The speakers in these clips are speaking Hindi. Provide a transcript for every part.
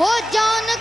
Hold down the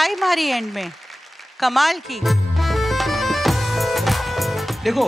तिहाई मारी एंड में। कमाल की। देखो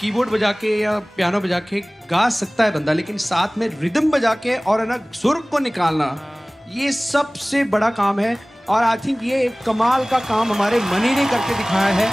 कीबोर्ड बजा के या पियानो बजा के गा सकता है बंदा लेकिन साथ में रिदम बजा के और है ना सुर को निकालना ये सबसे बड़ा काम है। और आई थिंक ये एक कमाल का काम हमारे मनी ने करके दिखाया है।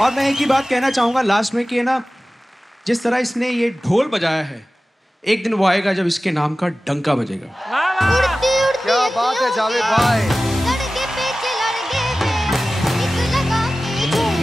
और मैं एक ही बात कहना चाहूँगा लास्ट में कि है ना जिस तरह इसने ये ढोल बजाया है एक दिन वो आएगा जब इसके नाम का डंका बजेगा। उड़ती उड़ती क्या बात है जावेद भाई।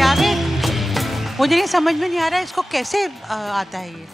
जावेद मुझे ये समझ में नहीं आ रहा है इसको कैसे आता है ये?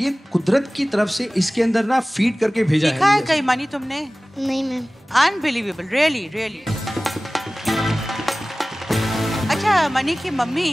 ये कुदरत की तरफ़ से इसके अंदर ना फ़ीड करके भेजा है है कहीं मनी तुमने? नहीं मैम अनबिलीवेबल रियली रियली अच्छा मनी की मम्मी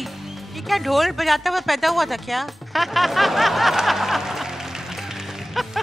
ये क्या ढोल बजाता हुआ पैदा हुआ था क्या?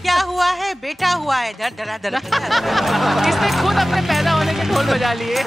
क्या हुआ है? बेटा हुआ है। धर धरा धरा। इसने खुद अपने पैदा होने के ढोल बजा लिए।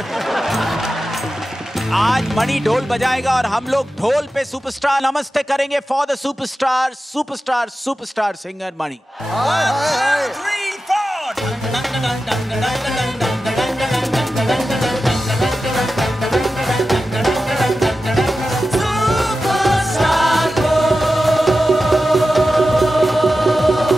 आज मणि ढोल बजाएगा और हम लोग ढोल पे सुपरस्टार नमस्ते करेंगे for the superstar superstar superstar singer Mani.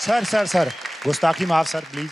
Sir sir sir गुस्ताखी माफ़ सर प्लीज़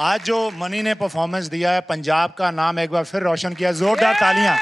आज जो मनी ने परफॉर्मेंस दिया है पंजाब का नाम एक बार फिर रोशन किया जोरदार तालियाँ।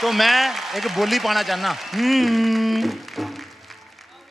तो मैं एक बोली पाना चाहना। हम्म।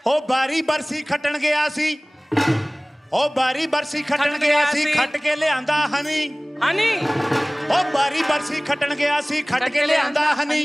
ओ बारी बरसी खटन गया सी। ओ बारी बरसी खटन गया सी खट के ले आंदा हनी। हनी। ओ बारी बरसी खटन गया सी खट के ले आंदा हनी।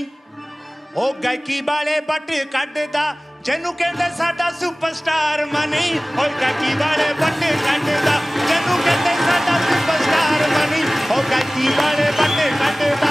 ओ गायकी वाले बट कढ़दा ਜਿਹਨੂੰ ਕਹਿੰਦੇ ਸਾਡਾ ਸੁਪਰਸਟਾਰ ਮਨੀ ਓਏ ਕਾਕੀ ਵਾਲੇ ਵੱਡੇ ਕੱਢਦਾ ਜਿਹਨੂੰ ਕਹਿੰਦੇ ਸਾਡਾ ਸੁਪਰਸਟਾਰ ਮਨੀ ਓ ਕਾਕੀ ਵਾਲੇ ਵੱਡੇ ਕੱਢਦਾ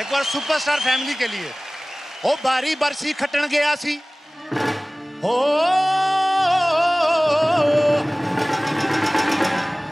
ਇੱਕ ਵਾਰ ਸੁਪਰਸਟਾਰ ਫੈਮਿਲੀ ਕੇ ਲਈ ਉਹ ਬਾਰੀ ਬਰਸੀ ਖਟਣ ਗਿਆ ਸੀ ਹੋ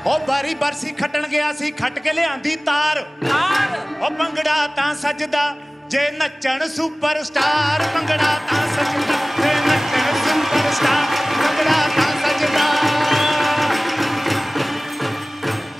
ਉਹ ਬਾਰੀ ਬਰਸੀ ਖਟਣ ਗਿਆ ਸੀ ਖਟ ਕੇ ਲਿਆਂਦੀ ਤਾਰ ਤਾਰ ਉਹ ਪੰਗੜਾ ਤਾਂ ਸਜਦਾ जे नचण सुपरस्टार भंगड़ा ता सजदा जे नचण सुपरस्टार भंगड़ा ता सजदा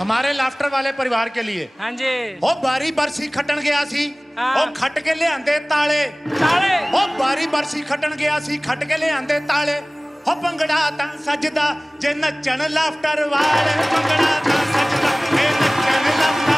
हमारे लाफ्टर वाले परिवार के लिए हाँ जी ओ बारी बरसी खटन गया सी ओ खट के लेंदे ताले ताले ओ बारी बरसी खटन गया सी खट के लेंदे ताले ओ भंगड़ा ता सजदा जे नचण लाफ्टर वाले भंगड़ा ता सजदा जे नचण लाफ्टर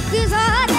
तक जाते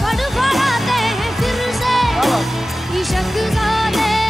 पढ़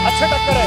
अच्छा टक्कर है।